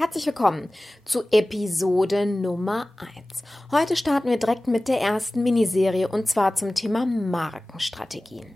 Herzlich willkommen zu Episode Nummer 1. Heute starten wir direkt mit der ersten Miniserie und zwar zum Thema Markenstrategien.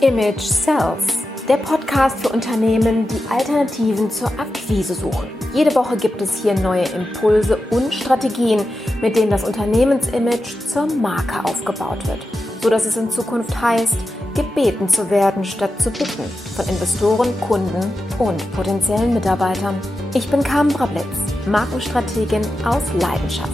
Image Sells, der Podcast für Unternehmen, die Alternativen zur Akquise suchen. Jede Woche gibt es hier neue Impulse und Strategien, mit denen das Unternehmensimage zur Marke aufgebaut wird, sodass es in Zukunft heißt, gebeten zu werden, statt zu bitten von Investoren, Kunden und potenziellen Mitarbeitern. Ich bin Carmen Brablitz, Markenstrategin aus Leidenschaft.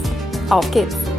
Auf geht's!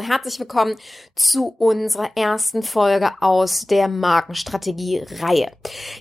Herzlich willkommen zu unserer ersten Folge aus der Markenstrategie-Reihe.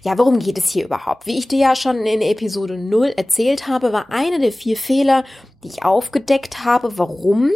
Ja, worum geht es hier überhaupt? Wie ich dir ja schon in Episode 0 erzählt habe, war eine der vier Fehler, die ich aufgedeckt habe, warum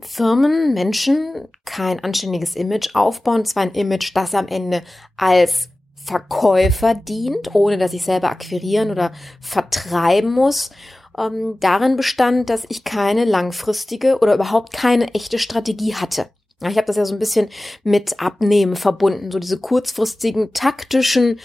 Firmen, Menschen kein anständiges Image aufbauen, zwar ein Image, das am Ende als Verkäufer dient, ohne dass ich selber akquirieren oder vertreiben muss, ähm, darin bestand, dass ich keine langfristige oder überhaupt keine echte Strategie hatte. Ich habe das ja so ein bisschen mit Abnehmen verbunden, so diese kurzfristigen taktischen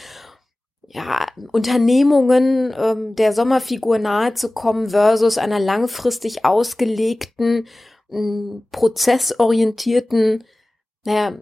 ja, Unternehmungen ähm, der Sommerfigur nahezukommen versus einer langfristig ausgelegten, ähm, prozessorientierten, naja,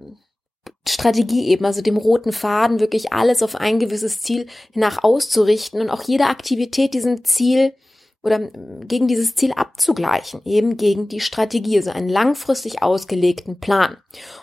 Strategie eben, also dem roten Faden wirklich alles auf ein gewisses Ziel nach auszurichten und auch jede Aktivität diesem Ziel oder gegen dieses Ziel abzugleichen, eben gegen die Strategie, also einen langfristig ausgelegten Plan.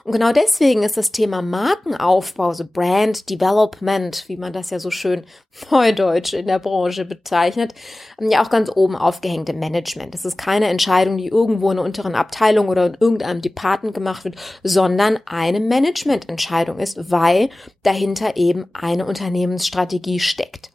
Und genau deswegen ist das Thema Markenaufbau, also Brand Development, wie man das ja so schön neudeutsch in der Branche bezeichnet, ja auch ganz oben aufgehängt im Management. Es ist keine Entscheidung, die irgendwo in einer unteren Abteilung oder in irgendeinem Department gemacht wird, sondern eine Managemententscheidung ist, weil dahinter eben eine Unternehmensstrategie steckt.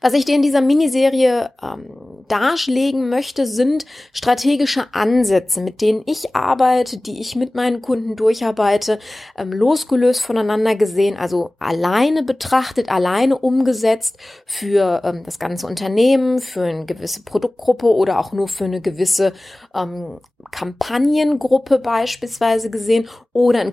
Was ich dir in dieser Miniserie ähm, darlegen möchte, sind strategische Ansätze, mit denen ich arbeite, die ich mit meinen Kunden durcharbeite, ähm, losgelöst voneinander gesehen, also alleine betrachtet, alleine umgesetzt für ähm, das ganze Unternehmen, für eine gewisse Produktgruppe oder auch nur für eine gewisse ähm, Kampagnengruppe beispielsweise gesehen oder in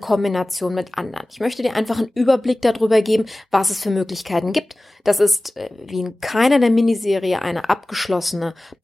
Kombination mit anderen. Ich möchte dir einfach einen Überblick darüber geben, was es für Möglichkeiten gibt. Das ist äh, wie in keiner der Miniserie eine abgeschlossene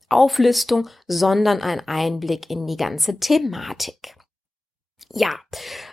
Auflistung, sondern ein Einblick in die ganze Thematik. Ja,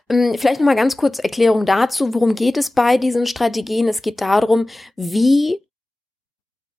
ähm, vielleicht noch mal ganz kurz Erklärung dazu, worum geht es bei diesen Strategien? Es geht darum, wie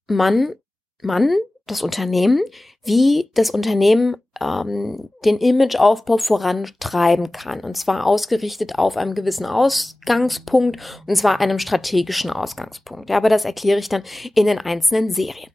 man, man, das Unternehmen, wie das Unternehmen ähm, den Imageaufbau vorantreiben kann. Und zwar ausgerichtet auf einem gewissen Ausgangspunkt, und zwar einem strategischen Ausgangspunkt. Ja, aber das erkläre ich dann in den einzelnen Serien.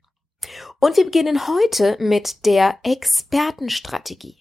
Und wir beginnen heute mit der Expertenstrategie.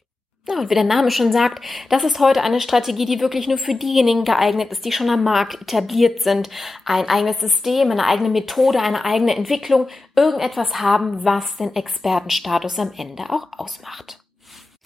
Ja, und wie der Name schon sagt, das ist heute eine Strategie, die wirklich nur für diejenigen geeignet ist, die schon am Markt etabliert sind, ein eigenes System, eine eigene Methode, eine eigene Entwicklung, irgendetwas haben, was den Expertenstatus am Ende auch ausmacht.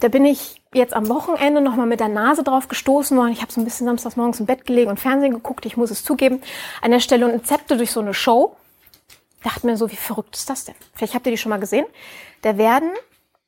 Da bin ich jetzt am Wochenende nochmal mit der Nase drauf gestoßen worden. Ich habe so ein bisschen samstags morgens im Bett gelegen und Fernsehen geguckt, ich muss es zugeben, an der Stelle und Rezepte durch so eine Show. Dachte mir so, wie verrückt ist das denn? Vielleicht habt ihr die schon mal gesehen. Da werden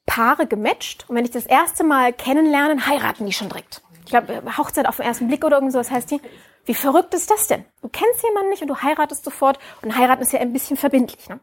Paare gematcht und wenn ich das erste Mal kennenlernen, heiraten die schon direkt. Ich glaube, Hochzeit auf den ersten Blick oder irgend so, was heißt die? Wie verrückt ist das denn? Du kennst jemanden nicht und du heiratest sofort und heiraten ist ja ein bisschen verbindlich. Ne?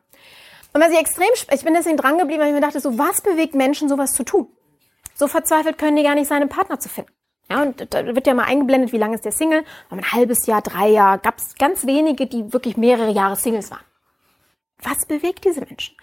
Und was ich extrem, ich bin deswegen dran geblieben, weil ich mir dachte, so was bewegt Menschen, sowas zu tun? So verzweifelt können die gar nicht seinen Partner zu finden. Ja, und da wird ja mal eingeblendet, wie lange ist der Single? Ein halbes Jahr, drei Jahre, gab es ganz wenige, die wirklich mehrere Jahre Singles waren. Was bewegt diese Menschen?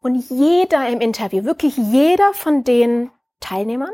Und jeder im Interview, wirklich jeder von den Teilnehmern,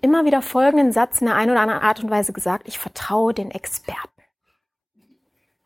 immer wieder folgenden Satz in der einen oder anderen Art und Weise gesagt, ich vertraue den Experten.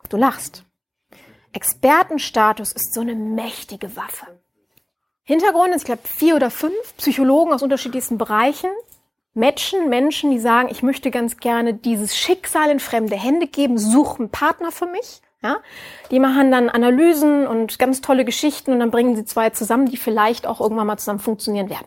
Du lachst. Expertenstatus ist so eine mächtige Waffe. Hintergrund ist, ich glaube, vier oder fünf Psychologen aus unterschiedlichsten Bereichen matchen Menschen, die sagen, ich möchte ganz gerne dieses Schicksal in fremde Hände geben, suche einen Partner für mich. Ja? Die machen dann Analysen und ganz tolle Geschichten und dann bringen sie zwei zusammen, die vielleicht auch irgendwann mal zusammen funktionieren werden.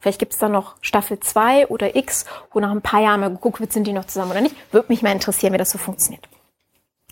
Vielleicht gibt es dann noch Staffel 2 oder X, wo nach ein paar Jahren mal geguckt wird, sind die noch zusammen oder nicht. Würde mich mal interessieren, wie das so funktioniert.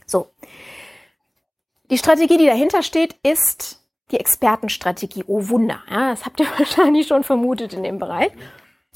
So. Die Strategie, die dahinter steht, ist die Expertenstrategie. Oh Wunder. Ja, das habt ihr wahrscheinlich schon vermutet in dem Bereich.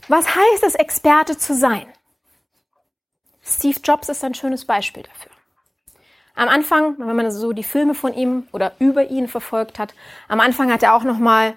Was heißt es, Experte zu sein? Steve Jobs ist ein schönes Beispiel dafür. Am Anfang, wenn man so die Filme von ihm oder über ihn verfolgt hat, am Anfang hat er auch noch mal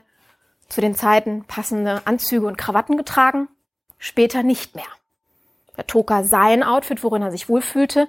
zu den Zeiten passende Anzüge und Krawatten getragen, später nicht mehr. Da trug er sein Outfit, worin er sich wohlfühlte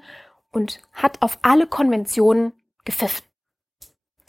und hat auf alle Konventionen gepfiffen.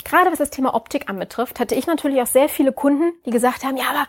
Gerade was das Thema Optik anbetrifft, hatte ich natürlich auch sehr viele Kunden, die gesagt haben, ja, aber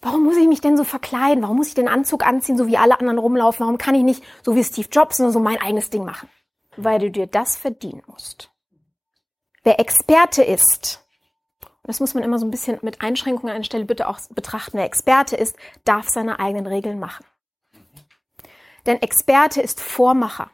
warum muss ich mich denn so verkleiden? Warum muss ich den Anzug anziehen, so wie alle anderen rumlaufen? Warum kann ich nicht so wie Steve Jobs nur so mein eigenes Ding machen? Weil du dir das verdienen musst. Wer Experte ist, das muss man immer so ein bisschen mit Einschränkungen an der Stelle bitte auch betrachten, wer Experte ist, darf seine eigenen Regeln machen. Denn Experte ist Vormacher.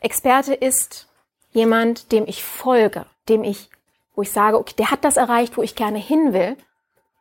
Experte ist jemand, dem ich folge, dem ich, wo ich sage, okay, der hat das erreicht, wo ich gerne hin will.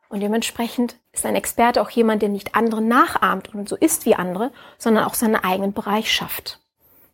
Und dementsprechend ist ein Experte auch jemand, der nicht andere nachahmt und so ist wie andere, sondern auch seinen eigenen Bereich schafft.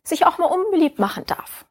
Sich auch mal unbeliebt machen darf.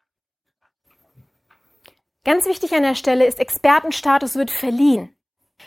Ganz wichtig an der Stelle ist, Expertenstatus wird verliehen.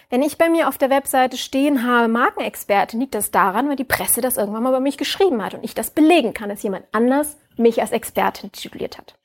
Wenn ich bei mir auf der Webseite stehen habe, Markenexperte, liegt das daran, weil die Presse das irgendwann mal über mich geschrieben hat und ich das belegen kann, dass jemand anders mich als Expertin tituliert hat.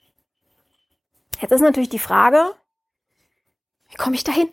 Jetzt ist natürlich die Frage, wie komme ich dahin?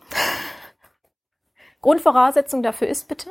Grundvoraussetzung dafür ist bitte,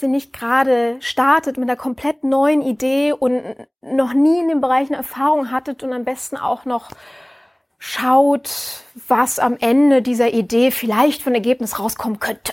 ihr nicht gerade startet mit einer komplett neuen Idee und noch nie in den Bereichen Erfahrung hattet und am besten auch noch schaut, was am Ende dieser Idee vielleicht von Ergebnis rauskommen könnte.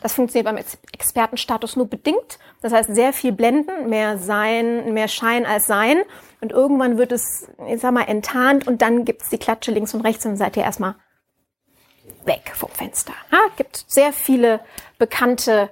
Das funktioniert beim Expertenstatus nur bedingt. Das heißt, sehr viel Blenden, mehr Sein, mehr Schein als Sein. Und irgendwann wird es, ich sag mal, enttarnt und dann gibt's die Klatsche links und rechts und seid ihr erstmal weg vom Fenster. Ja, gibt sehr viele bekannte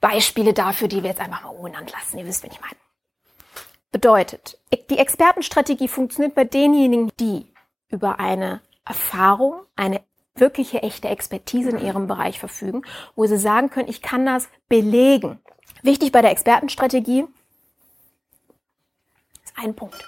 Beispiele dafür, die wir jetzt einfach mal unbenannt lassen. Ihr wisst, wen ich meine. Bedeutet, die Expertenstrategie funktioniert bei denjenigen, die über eine Erfahrung, eine wirkliche echte Expertise in ihrem Bereich verfügen, wo sie sagen können, ich kann das belegen. Wichtig bei der Expertenstrategie ist ein Punkt.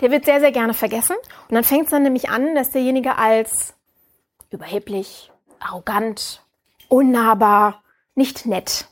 Der wird sehr, sehr gerne vergessen. Und dann fängt es dann nämlich an, dass derjenige als überheblich, arrogant, unnahbar, nicht nett,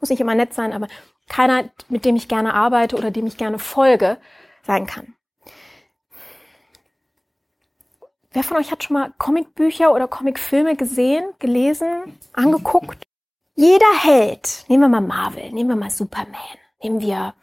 muss nicht immer nett sein, aber keiner, mit dem ich gerne arbeite oder dem ich gerne folge, sein kann. Wer von euch hat schon mal Comicbücher oder Comicfilme gesehen, gelesen, angeguckt? Jeder Held, nehmen wir mal Marvel, nehmen wir mal Superman, nehmen wir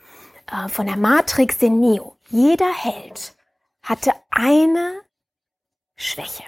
äh, von der Matrix den Neo. Jeder Held hatte eine Schwäche.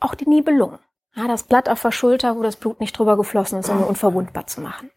Auch die Nibelungen. Ja, das Blatt auf der Schulter, wo das Blut nicht drüber geflossen ist, um ihn unverwundbar zu machen.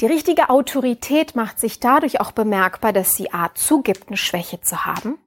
Die richtige Autorität macht sich dadurch auch bemerkbar, dass sie A zugibt, eine Schwäche zu haben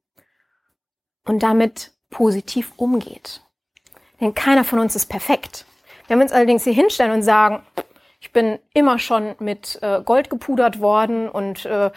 und damit positiv umgeht. Denn keiner von uns ist perfekt. Wenn wir uns allerdings hier hinstellen und sagen, ich bin immer schon mit äh, Gold gepudert worden und äh,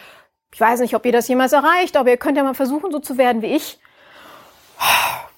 ich weiß nicht, ob ihr das jemals erreicht, aber ihr könnt ja mal versuchen, so zu werden wie ich.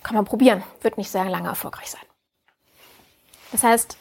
Kann man probieren, wird nicht sehr lange erfolgreich sein. Das heißt,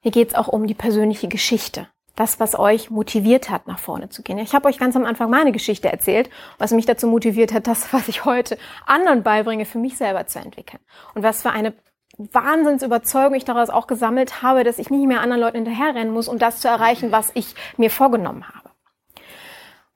hier geht es auch um die persönliche Geschichte das, was euch motiviert hat, nach vorne zu gehen. Ich habe euch ganz am Anfang meine Geschichte erzählt, was mich dazu motiviert hat, das, was ich heute anderen beibringe, für mich selber zu entwickeln. Und was für eine Wahnsinnsüberzeugung ich daraus auch gesammelt habe, dass ich nicht mehr anderen Leuten hinterherrennen muss, um das zu erreichen, was ich mir vorgenommen habe.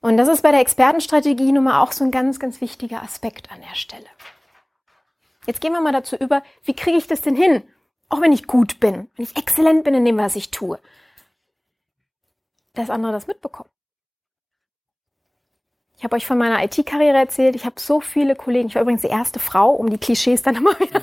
Und das ist bei der Expertenstrategie nun mal auch so ein ganz, ganz wichtiger Aspekt an der Stelle. Jetzt gehen wir mal dazu über, wie kriege ich das denn hin? Auch wenn ich gut bin, wenn ich exzellent bin in dem, was ich tue dass andere das mitbekommen. Ich habe euch von meiner IT-Karriere erzählt. Ich habe so viele Kollegen. Ich war übrigens die erste Frau, um die Klischees dann immer wieder.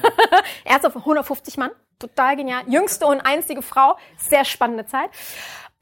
Erste von 150 Mann. Total genial. Jüngste und einzige Frau. Sehr spannende Zeit.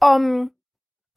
Um, ähm,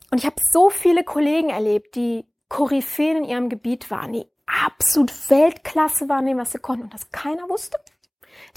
und ich habe so viele Kollegen erlebt, die Koryphäen in ihrem Gebiet waren, die absolut Weltklasse waren, was sie konnten und das keiner wusste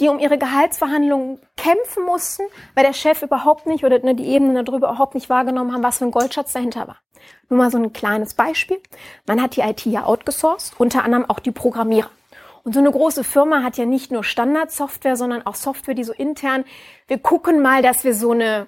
die um ihre Gehaltsverhandlungen kämpfen mussten, weil der Chef überhaupt nicht oder ne, die Ebenen darüber überhaupt nicht wahrgenommen haben, was für ein Goldschatz dahinter war. Nur mal so ein kleines Beispiel. Man hat die IT ja outgesourced, unter anderem auch die Programmierer. Und so eine große Firma hat ja nicht nur Standardsoftware, sondern auch Software, die so intern, wir gucken mal, dass wir so eine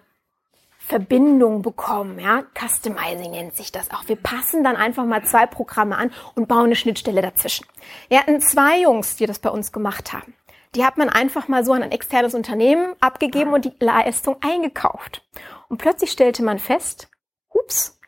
Verbindung bekommen, ja. Customizing nennt sich das auch. Wir passen dann einfach mal zwei Programme an und bauen eine Schnittstelle dazwischen. Wir hatten zwei Jungs, die das bei uns gemacht haben die hat man einfach mal so an ein externes Unternehmen abgegeben und die Leistung eingekauft. Und plötzlich stellte man fest, ups,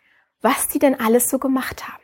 was die denn alles so gemacht haben.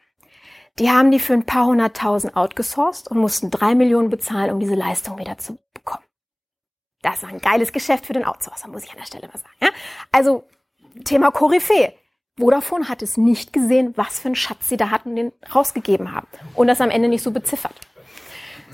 Die haben die für ein paar hunderttausend outgesourced und mussten drei Millionen bezahlen, um diese Leistung wieder zu bekommen. Das war ein geiles Geschäft für den Outsourcer, muss ich an der Stelle mal sagen. Ja? Also Thema Koryphäe. Vodafone hat es nicht gesehen, was für einen Schatz sie da hatten und den rausgegeben haben. Und das am Ende nicht so beziffert.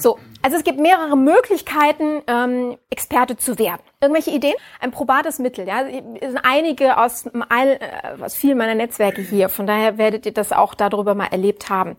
So, also es gibt mehrere Möglichkeiten, ähm, Experte zu werden. Irgendwelche Ideen? Ein probates Mittel. Ja, es sind einige aus, all, äh, aus vielen meiner Netzwerke hier. Von daher werdet ihr das auch darüber mal erlebt haben.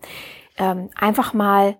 Ähm, einfach mal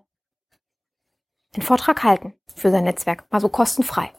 einen Vortrag halten für sein Netzwerk, mal so kostenfrei,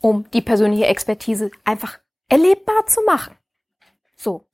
um die persönliche Expertise einfach erlebbar zu machen. So,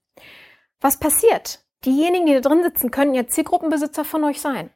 was passiert? Diejenigen, die da drin sitzen, können ja Zielgruppenbesitzer von euch sein.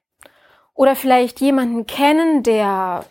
Oder vielleicht jemanden kennen, der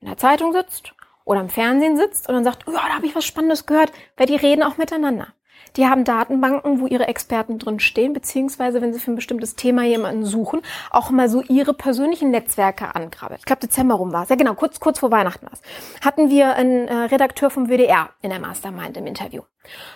in der Zeitung sitzt oder im Fernsehen sitzt und dann sagt, ja, da habe ich was Spannendes gehört, weil die reden auch miteinander. Die haben Datenbanken, wo ihre Experten drin stehen, beziehungsweise wenn sie für ein bestimmtes Thema jemanden suchen, auch mal so ihre persönlichen Netzwerke angraben. Ich glaube, Dezember rum war es. Ja, genau, kurz, kurz vor Weihnachten war es. Hatten wir einen äh, Redakteur vom WDR in der Mastermind im Interview.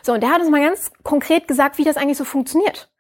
So, und der hat uns mal ganz konkret gesagt, wie das eigentlich so funktioniert.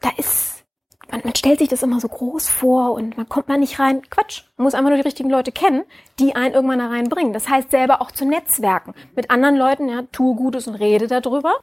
Da ist man, man stellt sich das immer so groß vor und man kommt mal nicht rein. Quatsch. Man muss einfach nur die richtigen Leute kennen, die einen irgendwann da reinbringen. Das heißt, selber auch zu Netzwerken. Mit anderen Leuten, ja, tue Gutes und rede darüber,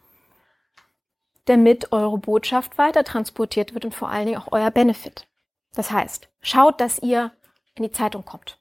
damit eure Botschaft weiter transportiert wird und vor allen Dingen auch euer Benefit. Das heißt, schaut, dass ihr in die Zeitung kommt.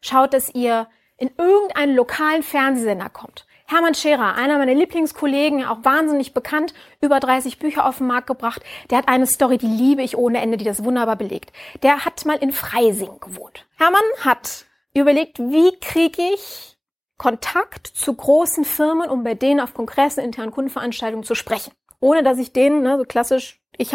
Schaut, dass ihr in irgendeinen lokalen Fernsehsender kommt. Hermann Scherer, einer meiner Lieblingskollegen, auch wahnsinnig bekannt, über 30 Bücher auf den Markt gebracht. Der hat eine Story, die liebe ich ohne Ende, die das wunderbar belegt. Der hat mal in Freising gewohnt. Hermann hat überlegt, wie kriege ich Kontakt zu großen Firmen, um bei denen auf Kongressen, internen Kundenveranstaltungen zu sprechen. Ohne dass ich denen, ne, so klassisch, ich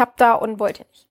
hab da und wollte nicht.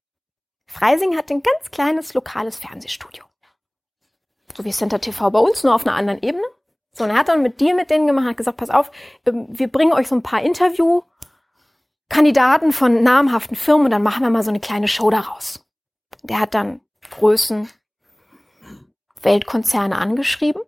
Freising hat ein ganz kleines lokales Fernsehstudio. So wie Center TV bei uns, nur auf einer anderen Ebene. So, und er hat dann mit dir mit denen gemacht, hat gesagt, pass auf, ähm, wir bringen euch so ein paar Interviewkandidaten von namhaften Firmen und dann machen wir mal so eine kleine Show daraus. Der hat dann Größen, Weltkonzerne angeschrieben.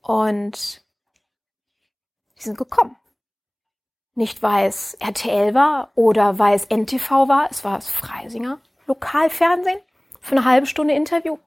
Und die sind gekommen. Nicht weil es RTL war oder weil es NTV war, es war das Freisinger Lokalfernsehen für eine halbe Stunde Interview.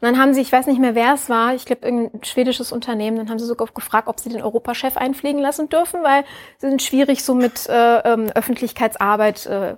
Und dann haben sie, ich weiß nicht mehr, wer es war, ich glaube irgendein schwedisches Unternehmen, dann haben sie sogar gefragt, ob sie den Europachef einfliegen lassen dürfen, weil sie sind schwierig so mit äh, ähm, Öffentlichkeitsarbeit äh,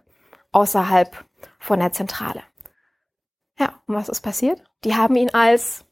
außerhalb von der Zentrale. Ja, und was ist passiert? Die haben ihn als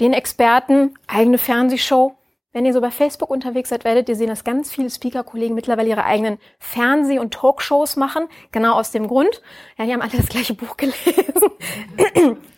den Experten, eigene Fernsehshow, wenn ihr so bei Facebook unterwegs seid, werdet ihr sehen, dass ganz viele Speaker-Kollegen mittlerweile ihre eigenen Fernseh- und Talkshows machen. Genau aus dem Grund. Ja, die haben alle das gleiche Buch gelesen.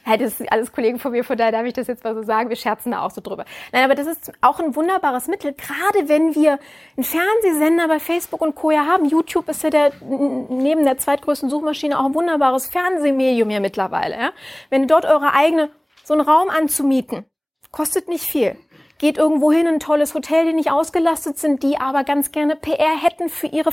ja, das sind alles Kollegen von mir, von daher darf ich das jetzt mal so sagen. Wir scherzen da auch so drüber. Nein, aber das ist auch ein wunderbares Mittel, gerade wenn wir einen Fernsehsender bei Facebook und Co. ja haben. YouTube ist ja der, neben der zweitgrößten Suchmaschine auch ein wunderbares Fernsehmedium ja mittlerweile. Ja? Wenn ihr dort eure eigene, so einen Raum anzumieten, kostet nicht viel geht irgendwo hin, ein tolles Hotel, die nicht ausgelastet sind, die aber ganz gerne PR hätten für ihre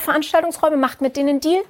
Veranstaltungsräume, macht mit denen einen Deal.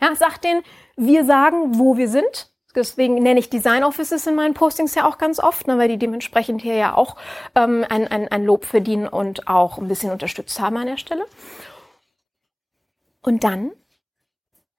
Ja, sagt denen, wir sagen, wo wir sind. Deswegen nenne ich Design Offices in meinen Postings ja auch ganz oft, ne, weil die dementsprechend hier ja auch ähm, ein, ein, ein Lob verdienen und auch ein bisschen unterstützt haben an der Stelle. Und dann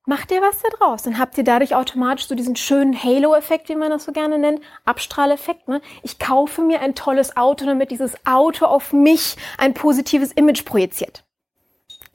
macht ihr was da draus. Dann habt ihr dadurch automatisch so diesen schönen Halo-Effekt, wie man das so gerne nennt, Abstrahleffekt. Ne? Ich kaufe mir ein tolles Auto, damit dieses Auto auf mich ein positives Image projiziert.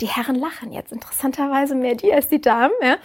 Die Herren lachen jetzt interessanterweise mehr die als die Damen. Ja?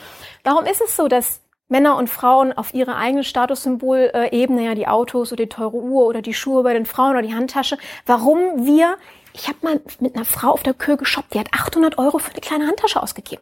Warum ist es so, dass Männer und Frauen auf ihre eigene Statussymbol-Ebene, ja die Autos oder die teure Uhr oder die Schuhe bei den Frauen oder die Handtasche, warum wir, ich habe mal mit einer Frau auf der Kür geshoppt, die hat 800 Euro für eine kleine Handtasche ausgegeben.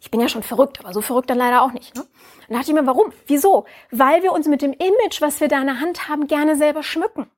Ich bin ja schon verrückt, aber so verrückt dann leider auch nicht. Ne? Dann dachte ich mir, warum? Wieso? Weil wir uns mit dem Image, was wir da in der Hand haben, gerne selber schmücken.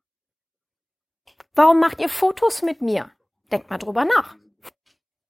Warum macht ihr Fotos mit mir? Denkt mal drüber nach.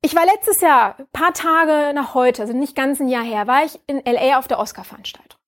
Ich war letztes Jahr, paar Tage nach heute, also nicht ganz ein Jahr her, war ich in LA auf der Oscar-Veranstaltung.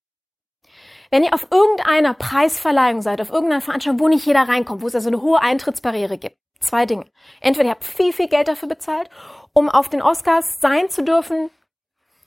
Wenn ihr auf irgendeiner Preisverleihung seid, auf irgendeiner Veranstaltung, wo nicht jeder reinkommt, wo es also eine hohe Eintrittsbarriere gibt, zwei Dinge. Entweder ihr habt viel, viel Geld dafür bezahlt, um auf den Oscars sein zu dürfen,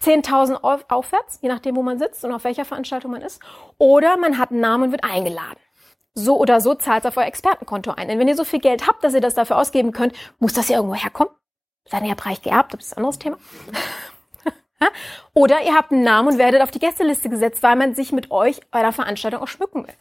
10.000 aufwärts, je nachdem, wo man sitzt und auf welcher Veranstaltung man ist. Oder man hat einen Namen und wird eingeladen. So oder so zahlt es auf euer Expertenkonto ein. Denn wenn ihr so viel Geld habt, dass ihr das dafür ausgeben könnt, muss das ja irgendwo herkommen. seid ihr reich geerbt, das ist ein anderes Thema. Oder ihr habt einen Namen und werdet auf die Gästeliste gesetzt, weil man sich mit euch bei der Veranstaltung auch schmücken will.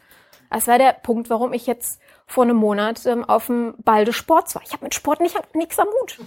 Das war der Punkt, warum ich jetzt vor einem Monat ähm, auf dem Ball des Sports war. Ich habe mit Sport nicht, nichts am Mut.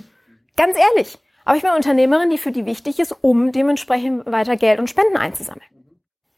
Ganz ehrlich. Aber ich bin Unternehmerin, die für die wichtig ist, um dementsprechend weiter Geld und Spenden einzusammeln.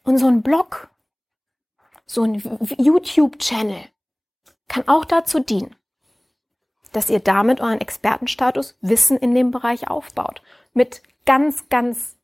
Und so ein Blog, so ein YouTube-Channel kann auch dazu dienen, dass ihr damit euren Expertenstatus, Wissen in dem Bereich aufbaut. Mit ganz, ganz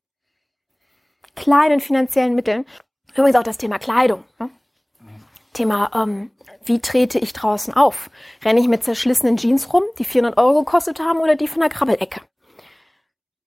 kleinen finanziellen Mitteln. Übrigens auch das Thema Kleidung. Ne? Thema, ähm, wie trete ich draußen auf? Renne ich mit zerschlissenen Jeans rum, die 400 Euro gekostet haben, oder die von der Krabbelecke?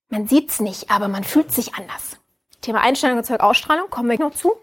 Man sieht's nicht, aber man fühlt sich anders. Thema Einstellung erzeugt Ausstrahlung, kommen wir noch zu.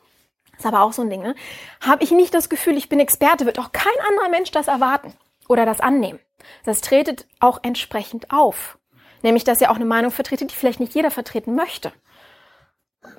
Ist aber auch so ein Ding, ne? Habe ich nicht das Gefühl, ich bin Experte, wird auch kein anderer Mensch das erwarten oder das annehmen. Das tretet auch entsprechend auf. Nämlich, dass ihr auch eine Meinung vertretet, die vielleicht nicht jeder vertreten möchte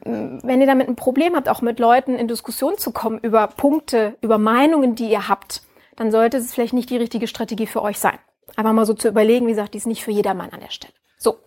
wenn ihr damit ein Problem habt, auch mit Leuten in Diskussion zu kommen über Punkte, über Meinungen, die ihr habt, dann sollte es vielleicht nicht die richtige Strategie für euch sein. Einfach mal so zu überlegen, wie gesagt, die ist nicht für jedermann an der Stelle. So.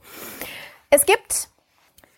Es gibt,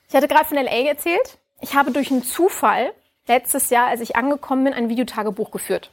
ich hatte gerade von LA erzählt, ich habe durch einen Zufall letztes Jahr, als ich angekommen bin, ein Videotagebuch geführt.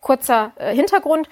Kurzer äh, Hintergrund.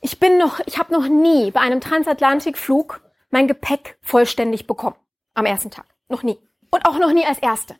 Ich bin noch, ich habe noch nie bei einem Transatlantikflug mein Gepäck vollständig bekommen. Am ersten Tag. Noch nie und auch noch nie als Erste.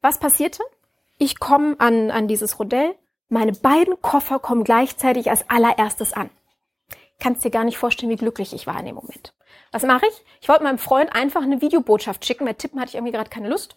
Was passierte? Ich komme an, an dieses Rodell. Meine beiden Koffer kommen gleichzeitig als allererstes an. Kannst dir gar nicht vorstellen, wie glücklich ich war in dem Moment. Was mache ich? Ich wollte meinem Freund einfach eine Videobotschaft schicken. Bei Tippen hatte ich irgendwie gerade keine Lust.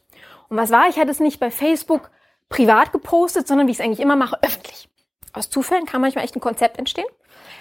Und was war? Ich hatte es nicht bei Facebook privat gepostet, sondern wie ich es eigentlich immer mache, öffentlich. Aus Zufällen kann manchmal echt ein Konzept entstehen.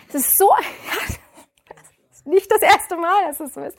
Es ist so, nicht das erste Mal, dass es so ist.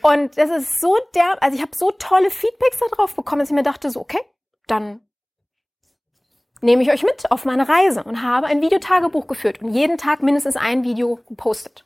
Und das ist so der, also ich habe so tolle Feedbacks darauf bekommen, dass ich mir dachte, so, okay, dann nehme ich euch mit auf meine Reise und habe ein Videotagebuch geführt und jeden Tag mindestens ein Video gepostet.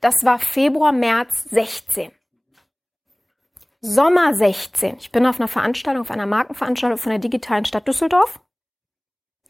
Das war Februar, März 16. Sommer 16. Ich bin auf einer Veranstaltung, auf einer Markenveranstaltung von der digitalen Stadt Düsseldorf,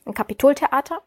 im Kapitoltheater.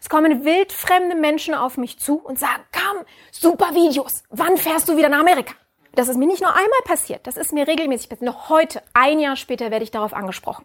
Es kommen wildfremde Menschen auf mich zu und sagen, komm, super Videos. Wann fährst du wieder nach Amerika? Das ist mir nicht nur einmal passiert, das ist mir regelmäßig passiert. Noch heute, ein Jahr später, werde ich darauf angesprochen.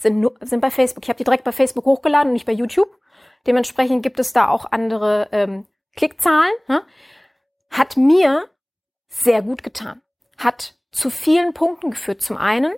Sind, nur, sind bei Facebook. Ich habe die direkt bei Facebook hochgeladen und nicht bei YouTube. Dementsprechend gibt es da auch andere ähm, Klickzahlen. Ne? Hat mir sehr gut getan. Hat zu vielen Punkten geführt. Zum einen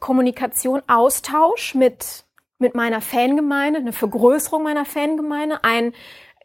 Kommunikation, Austausch mit mit meiner Fangemeinde, eine Vergrößerung meiner Fangemeinde, ein,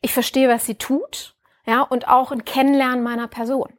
ich verstehe, was sie tut, ja, und auch ein Kennenlernen meiner Person.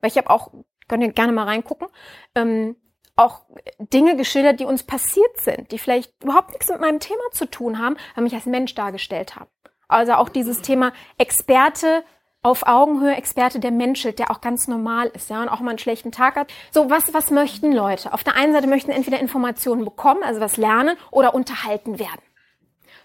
Weil ich habe auch, könnt ihr gerne mal reingucken, ähm, auch Dinge geschildert, die uns passiert sind, die vielleicht überhaupt nichts mit meinem Thema zu tun haben, aber mich als Mensch dargestellt haben. Also auch dieses Thema Experte auf Augenhöhe Experte, der menschelt, der auch ganz normal ist, ja, und auch mal einen schlechten Tag hat. So, was, was möchten Leute? Auf der einen Seite möchten entweder Informationen bekommen, also was lernen, oder unterhalten werden.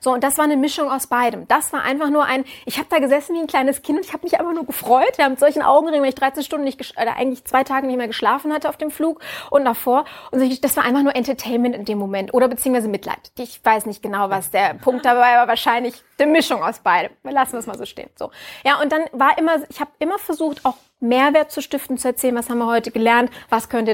So, und das war eine Mischung aus beidem. Das war einfach nur ein, ich habe da gesessen wie ein kleines Kind und ich habe mich einfach nur gefreut. Ja, mit solchen Augenringen, weil ich 13 Stunden nicht, oder eigentlich zwei Tage nicht mehr geschlafen hatte auf dem Flug und davor. Und das war einfach nur Entertainment in dem Moment oder beziehungsweise Mitleid. Ich weiß nicht genau, was der Punkt dabei war. Wahrscheinlich eine Mischung aus beidem. Lassen wir es mal so stehen. So. Ja, und dann war immer, ich habe immer versucht, auch Mehrwert zu stiften, zu erzählen, was haben wir heute gelernt, was könnt ihr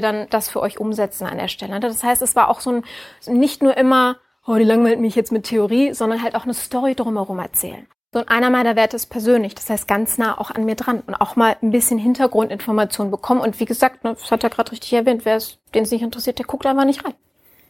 dann das für euch umsetzen an der Stelle. Das heißt, es war auch so ein, nicht nur immer oh, die langweilt mich jetzt mit Theorie, sondern halt auch eine Story drumherum erzählen. So, und einer meiner Werte ist persönlich, das heißt ganz nah auch an mir dran und auch mal ein bisschen Hintergrundinformationen bekommen. Und wie gesagt, ne, das hat er gerade richtig erwähnt, wer es, den es nicht interessiert, der guckt einfach nicht rein.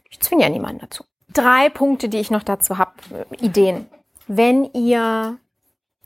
Ich zwinge ja niemanden dazu. Drei Punkte, die ich noch dazu habe, äh, Ideen. Wenn ihr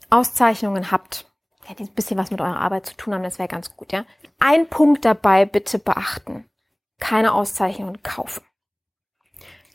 Auszeichnungen habt, die ein bisschen was mit eurer Arbeit zu tun haben, das wäre ganz gut, ja. Ein Punkt dabei bitte beachten. Keine Auszeichnungen kaufen.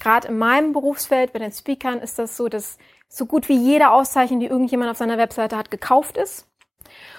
Gerade in meinem Berufsfeld, bei den Speakern, ist das so, dass so gut wie jede Auszeichnung, die irgendjemand auf seiner Webseite hat, gekauft ist.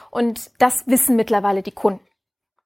Und das wissen mittlerweile die Kunden.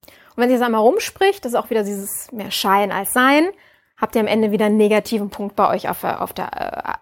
Und wenn sich das einmal rumspricht, das ist auch wieder dieses mehr Schein als Sein, habt ihr am Ende wieder einen negativen Punkt bei euch auf der, auf der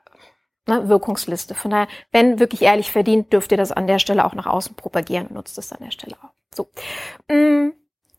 äh, ne, Wirkungsliste. Von daher, wenn wirklich ehrlich verdient, dürft ihr das an der Stelle auch nach außen propagieren und nutzt es an der Stelle auch. So. Mm.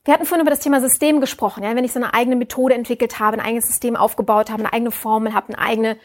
Wir hatten vorhin über das Thema System gesprochen. Ja? Wenn ich so eine eigene Methode entwickelt habe, ein eigenes System aufgebaut habe, eine eigene Formel habe, eine eigene,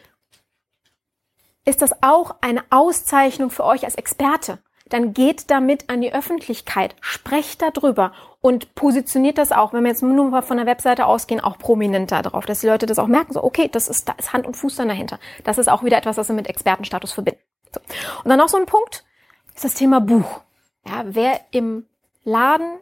ist das auch eine Auszeichnung für euch als Experte. dann geht damit an die Öffentlichkeit, sprecht darüber und positioniert das auch, wenn wir jetzt nur mal von der Webseite ausgehen, auch prominenter drauf, dass die Leute das auch merken, so okay, das ist, da ist Hand und Fuß dann dahinter. Das ist auch wieder etwas, was wir mit Expertenstatus verbinden. So. Und dann noch so ein Punkt, ist das Thema Buch. Ja, wer im Laden,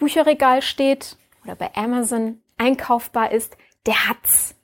Bücherregal steht oder bei Amazon einkaufbar ist, der hat's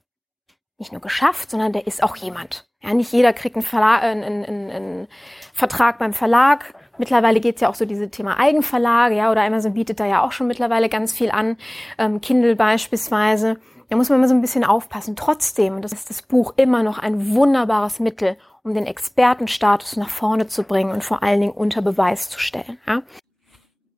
nicht nur geschafft, sondern der ist auch jemand. Ja, nicht jeder kriegt einen, Verlag, äh, einen, einen, einen Vertrag beim Verlag. Mittlerweile geht's ja auch so diese Thema Eigenverlage, ja, oder Amazon bietet da ja auch schon mittlerweile ganz viel an, ähm, Kindle beispielsweise. Da muss man immer so ein bisschen aufpassen. Trotzdem, und das ist das Buch immer noch ein wunderbares Mittel, um den Expertenstatus nach vorne zu bringen und vor allen Dingen unter Beweis zu stellen. Ja?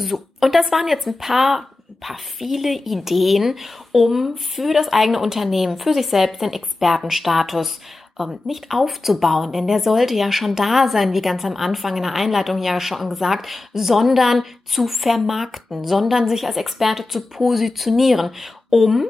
So, und das waren jetzt ein paar ein paar viele Ideen, um für das eigene Unternehmen, für sich selbst den Expertenstatus ähm, nicht aufzubauen, denn der sollte ja schon da sein, wie ganz am Anfang in der Einleitung ja schon gesagt, sondern zu vermarkten, sondern sich als Experte zu positionieren, um,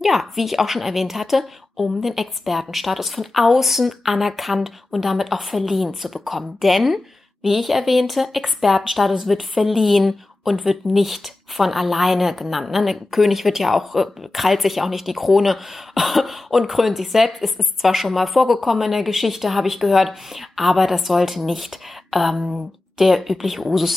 ja, wie ich auch schon erwähnt hatte, um den Expertenstatus von außen anerkannt und damit auch verliehen zu bekommen. Denn, wie ich erwähnte, Expertenstatus wird verliehen und wird nicht von alleine genannt. Ne? Der König wird ja auch, äh, krallt sich ja auch nicht die Krone und krönt sich selbst. Es ist zwar schon mal vorgekommen in der Geschichte, habe ich gehört, aber das sollte nicht ähm, der übliche Usus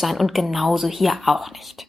sein und genauso hier auch nicht.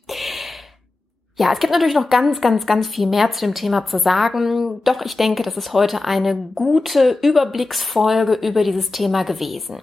Ja, es gibt natürlich noch ganz, ganz, ganz viel mehr zu dem Thema zu sagen. Doch ich denke, das ist heute eine gute Überblicksfolge über dieses Thema gewesen.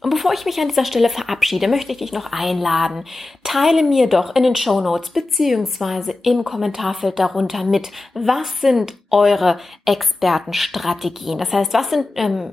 Und bevor ich mich an dieser Stelle verabschiede, möchte ich dich noch einladen. Teile mir doch in den Show Notes beziehungsweise im Kommentarfeld darunter mit, was sind eure Expertenstrategien? Das heißt, was sind ähm,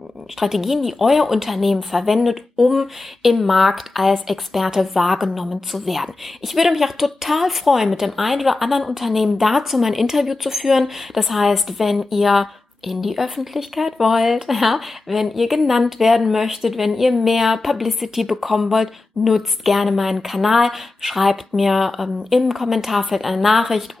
Strategien, die euer Unternehmen verwendet, um im Markt als Experte wahrgenommen zu werden? Ich würde mich auch total freuen, mit dem einen oder anderen Unternehmen dazu mein Interview zu führen. Das heißt, wenn ihr in die Öffentlichkeit wollt, ja, wenn ihr genannt werden möchtet, wenn ihr mehr Publicity bekommen wollt, nutzt gerne meinen Kanal, schreibt mir ähm, im Kommentarfeld eine Nachricht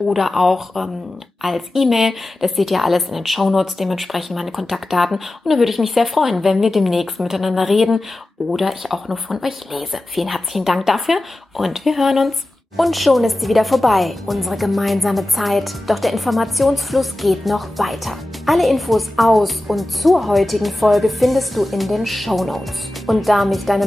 oder auch ähm, als E-Mail. Das seht ihr alles in den Show Notes, dementsprechend meine Kontaktdaten. Und da würde ich mich sehr freuen, wenn wir demnächst miteinander reden oder ich auch nur von euch lese. Vielen herzlichen Dank dafür und wir hören uns. Und schon ist sie wieder vorbei, unsere gemeinsame Zeit. Doch der Informationsfluss geht noch weiter. Alle Infos aus und zur heutigen Folge findest du in den Show Notes. Und da mich deine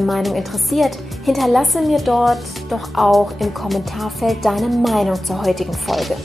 Meinung interessiert, hinterlasse mir dort doch auch im Kommentarfeld deine Meinung zur heutigen Folge.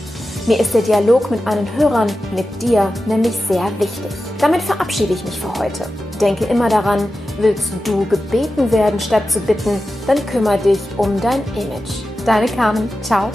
Mir ist der Dialog mit meinen Hörern, mit dir, nämlich sehr wichtig. Damit verabschiede ich mich für heute. Denke immer daran, willst du gebeten werden statt zu bitten, dann kümmere dich um dein Image. Deine Carmen. Ciao.